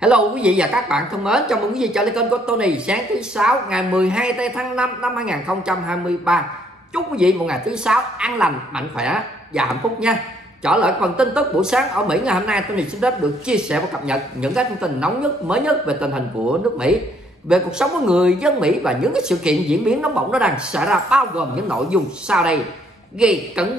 Hello quý vị và các bạn thân mến, chào mừng quý vị trở lại kênh của Tony sáng thứ sáu ngày 12 tháng 5 năm 2023. Chúc quý vị một ngày thứ sáu an lành, mạnh khỏe và hạnh phúc nha. Trở lại phần tin tức buổi sáng ở Mỹ ngày hôm nay, Tony xin phép được chia sẻ và cập nhật những cái thông tin nóng nhất, mới nhất về tình hình của nước Mỹ, về cuộc sống của người dân Mỹ và những cái sự kiện diễn biến nóng bỏng nó đang xảy ra bao gồm những nội dung sau đây. Gây cấn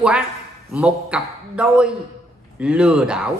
quá, một cặp đôi lừa đảo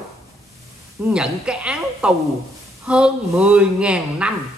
nhận cái án tù hơn 10.000 năm.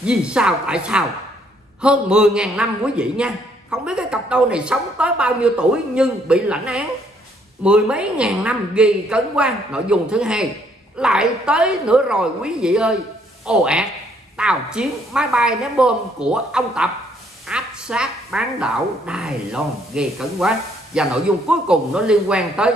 Vì sao, tại sao? Hơn 10.000 năm quý vị nha. Không biết cái cặp đôi này sống tới bao nhiêu tuổi nhưng bị lãnh án. Mười mấy ngàn năm ghi cấn quan nội dung thứ hai. Lại tới nữa rồi, quý vị ơi. Ồ ạt tàu chiến, máy bay ném bom của ông tập. Áp sát bán đảo đài loan ghi cấn quá. Và nội dung cuối cùng nó liên quan tới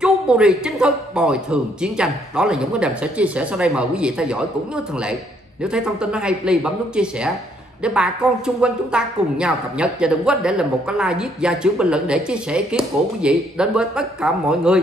chú Buri chính thức bồi thường chiến tranh. Đó là những cái đềm sẽ chia sẻ sau đây, mời quý vị theo dõi cũng như thường lệ. Nếu thấy thông tin nó hay please bấm nút chia sẻ để bà con xung quanh chúng ta cùng nhau cập nhật. Và đừng quên để làm một cái like viết ra chữ bình luận để chia sẻ ý kiến của quý vị đến với tất cả mọi người.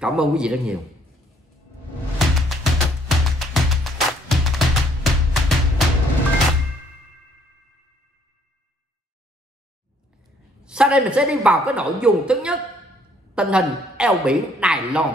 Cảm ơn quý vị rất nhiều. Sau đây mình sẽ đi vào cái nội dung thứ nhất tình hình eo biển Đài Loan.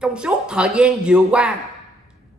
Trong suốt thời gian vừa qua,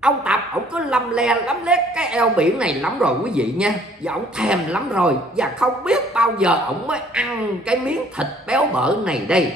ông tập ổng cứ lâm le lắm lét cái eo biển này lắm rồi quý vị nha. Và ổng thèm lắm rồi, và không biết bao giờ ổng mới ăn cái miếng thịt béo bở này đây.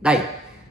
Đây,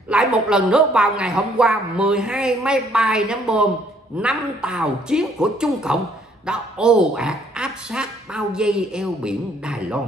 lại một lần nữa, vào ngày hôm qua 12 máy bay ném bom, năm tàu chiến của Trung Cộng đã ồ ạt áp sát bao dây eo biển Đài Loan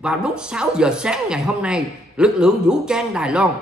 vào lúc 6 giờ sáng ngày hôm nay lực lượng vũ trang Đài Loan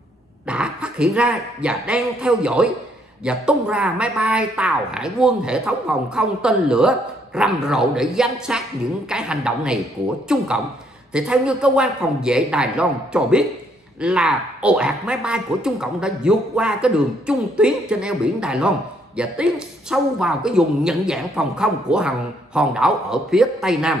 đã phát hiện ra và đang theo dõi và tung ra máy bay tàu hải quân hệ thống phòng không tên lửa rầm rộ để giám sát những cái hành động này của Trung Cộng. Thì theo như cơ quan phòng vệ Đài Loan cho biết là ồ ạt máy bay của Trung Cộng đã vượt qua cái đường trung tuyến trên eo biển Đài Loan và tiến sâu vào cái vùng nhận dạng phòng không của hòn, hòn đảo ở phía Tây Nam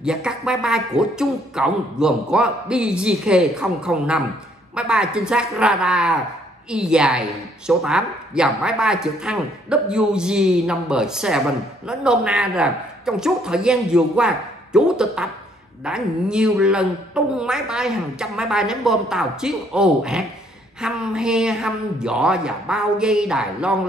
và các máy bay của Trung Cộng gồm có BGK-005, máy bay trinh sát radar Y dài số 8 và máy bay trực thăng WG number 7 nói nôm na rằng trong suốt thời gian vừa qua chủ tịch tập đã nhiều lần tung máy bay hàng trăm máy bay ném bom tàu chiến ồ ạt hăm he hăm dọ và bao dây Đài Loan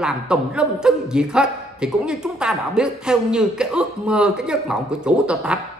làm tùm lum thứ việc hết. Thì cũng như chúng ta đã biết theo như cái ước mơ cái giấc mộng của chủ tịch tập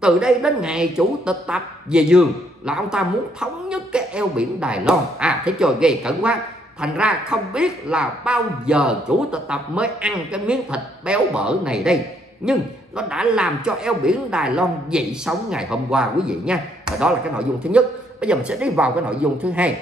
từ đây đến ngày chủ tịch tập về giường là ông ta muốn thống nhất cái eo biển Đài Loan. À thấy trời ghê cẩn quá. Thành ra không biết là bao giờ chủ tịch tập mới ăn cái miếng thịt béo bở này đây. Nhưng nó đã làm cho eo biển Đài Loan dậy sóng ngày hôm qua quý vị nha. Và đó là cái nội dung thứ nhất. Bây giờ mình sẽ đi vào cái nội dung thứ hai.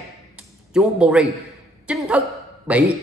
Chú Bori chính thức bị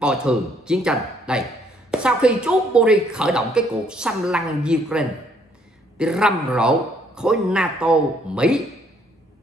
bồi thường chiến tranh. Đây. Sau khi chú Bori khởi động cái cuộc xâm lăng Ukraine thì rầm rộ khối NATO, Mỹ,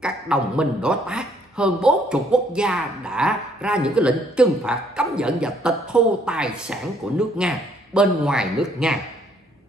các đồng minh đối tác, hơn 40 quốc gia đã ra những cái lệnh trừng phạt, cấm vận và tịch thu tài sản của nước Nga, bên ngoài nước Nga.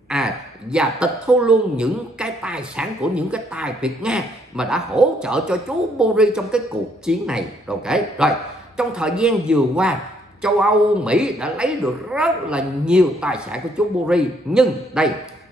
À và tịch thu luôn những cái tài sản của những cái tài Việt Nga mà đã hỗ trợ cho chú Buri trong cái cuộc chiến này. Ok, rồi, trong thời gian vừa qua, châu Âu, Mỹ đã lấy được rất là nhiều tài sản của chú Buri. Nhưng đây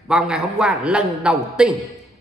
vào ngày hôm qua, lần đầu tiên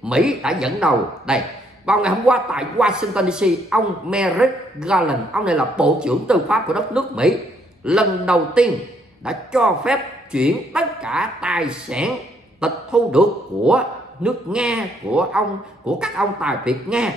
Mỹ đã dẫn đầu. Đây, vào ngày hôm qua tại Washington DC ông Merrick Garland, ông này là bộ trưởng tư pháp của đất nước Mỹ, lần đầu tiên đã cho phép chuyển tất cả tài sản tịch thu được của nước Nga, của ông, của các ông tài Việt Nga,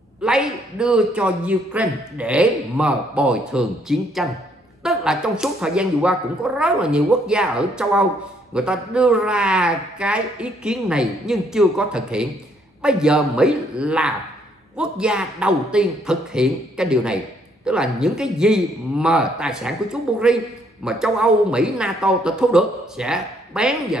lấy đưa cho Ukraine để mà bồi thường chiến tranh. Tức là trong suốt thời gian vừa qua cũng có rất là nhiều quốc gia ở châu Âu người ta đưa ra cái ý kiến này nhưng chưa có thực hiện. Bây giờ Mỹ là quốc gia đầu tiên thực hiện cái điều này, tức là những cái gì mà tài sản của chú Buri mà châu Âu, Mỹ, NATO tịch thu được sẽ bán và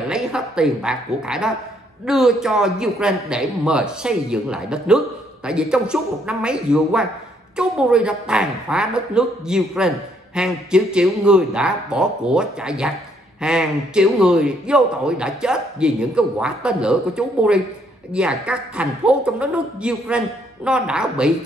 lấy hết tiền bạc của cải đó, đưa cho Ukraine để mà xây dựng lại đất nước. Tại vì trong suốt một năm mấy vừa qua, chú Buri đã tàn phá đất nước Ukraine. Hàng triệu triệu người đã bỏ của chạy giặc hàng triệu người vô tội đã chết vì những cái quả tên lửa của chú Buri và các thành phố trong đất nước Ukraine, nó đã bị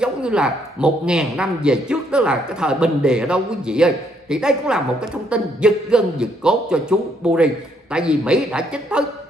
giống như là một ngàn năm về trước, đó là cái thời bình địa đâu quý vị ơi. Thì đây cũng là một cái thông tin giật gân, giật cốt cho chú Buri tại vì Mỹ đã chính thức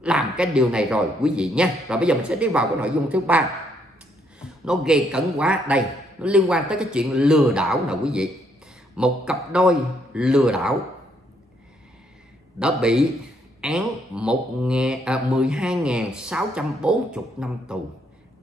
làm cái điều này rồi, quý vị nhé rồi bây giờ mình sẽ đi vào cái nội dung thứ ba. Nó gây cẩn quá đây. Nó liên quan tới cái chuyện lừa đảo nào quý vị. Một cặp đôi lừa đảo đã bị án một 12.640 à, năm tù.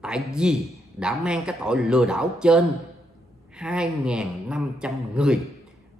Tại vì đã mang cái tội lừa đảo trên 2.500 người.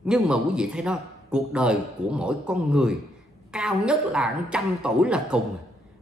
Nhưng mà quý vị thấy đó, cuộc đời của mỗi con người, cao nhất là trăm tuổi là cùng.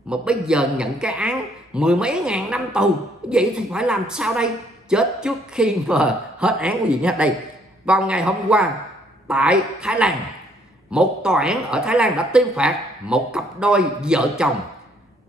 Mà bây giờ nhận cái án mười mấy ngàn năm tù vậy thì phải làm sao đây? Chết trước khi mà hết án quý vị nhé. Đây, vào ngày hôm qua, tại Thái Lan một tòa án ở Thái Lan đã tuyên phạt một cặp đôi vợ chồng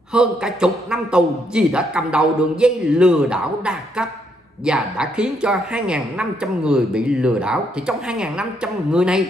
hơn cả chục năm tù vì đã cầm đầu đường dây lừa đảo đa cấp và đã khiến cho 2.500 người bị lừa đảo. Thì trong 2.500 người này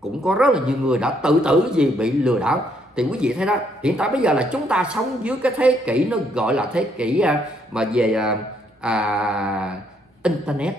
cũng có rất là nhiều người đã tự tử vì bị lừa đảo. Thì quý vị thấy đó hiện tại bây giờ là chúng ta sống dưới cái thế kỷ nó gọi là thế kỷ à, mà về à, à, internet.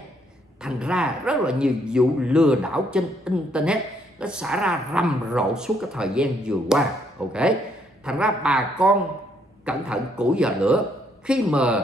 Thành ra rất là nhiều vụ lừa đảo trên internet nó xả ra rầm rộ suốt cái thời gian vừa qua. Ok? Thành ra bà con cẩn thận củi vào lửa. Khi mà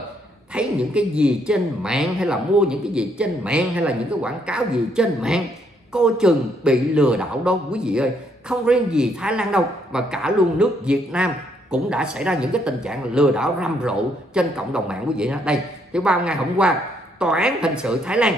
thấy những cái gì trên mạng hay là mua những cái gì trên mạng hay là những cái quảng cáo gì trên mạng, coi chừng bị lừa đảo đâu quý vị ơi. Không riêng gì Thái Lan đâu, mà cả luôn nước Việt Nam cũng đã xảy ra những cái tình trạng lừa đảo rầm rộ trên cộng đồng mạng, quý vị đó đây thì bao ngày hôm qua, tòa án hình sự Thái Lan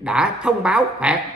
đã thông báo phạt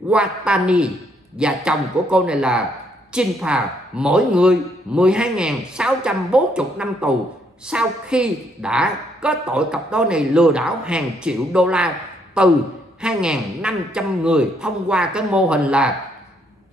Watani và chồng của cô này là Chin Pha mỗi người 12.640 năm tù sau khi đã có tội cặp đôi này lừa đảo hàng triệu đô la từ 2.500 người thông qua cái mô hình là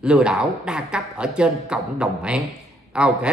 lừa đảo đa cấp ở trên cộng đồng mạng. Ok,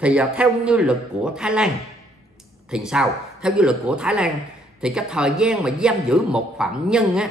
thì à, theo như luật của Thái Lan, thì sao? Theo như luật của Thái Lan, thì cái thời gian mà giam giữ một phạm nhân á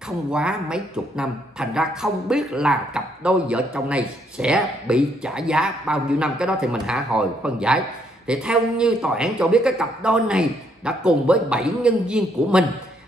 không quá mấy chục năm, thành ra không biết là cặp đôi vợ chồng này sẽ bị trả giá bao nhiêu năm. Cái đó thì mình hạ hồi phân giải. Thì theo như tòa án cho biết, cái cặp đôi này đã cùng với bảy nhân viên của mình,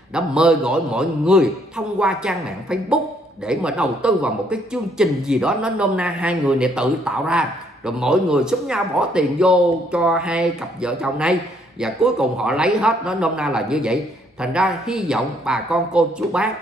đã mời gọi mọi người thông qua trang mạng Facebook để mà đầu tư vào một cái chương trình gì đó. Nó nôm na hai người này tự tạo ra. Rồi mọi người súng nhau bỏ tiền vô cho hai cặp vợ chồng này. Và cuối cùng họ lấy hết. Nó nôm na là như vậy. Thành ra hy vọng bà con cô chú bác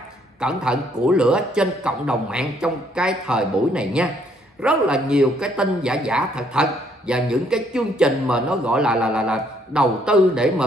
cẩn thận của lửa trên cộng đồng mạng trong cái thời buổi này nha. Rất là nhiều cái tin giả giả thật thật và những cái chương trình mà nó gọi là là là, là đầu tư để mà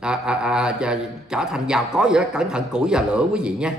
à, à, à, trở thành giàu có vậy đó cẩn thận củi và lửa quý vị nha.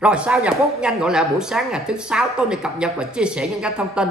Rồi sau giờ phút nhanh gọi là buổi sáng ngày thứ sáu tôi đi cập nhật và chia sẻ những cái thông tin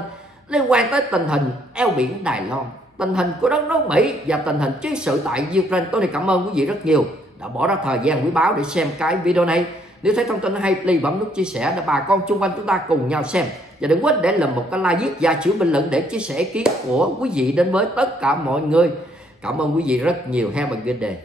liên quan tới tình hình eo biển Đài Loan tình hình của đất nước Mỹ và tình hình chiến sự tại Ukraine. Tôi đi cảm ơn quý vị rất nhiều đã bỏ ra thời gian quý báo để xem cái video này nếu thấy thông tin hay please bấm nút chia sẻ để bà con chung quanh chúng ta cùng nhau xem. Và đừng quên để làm một cái like, viết và chữ bình luận để chia sẻ ý kiến của quý vị đến với tất cả mọi người. Cảm ơn quý vị rất nhiều heo bằng kinh đề